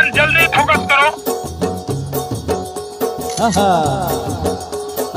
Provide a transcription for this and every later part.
अपन जल्दी फोकस करो। आहा,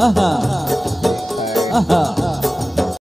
आहा आहा आहा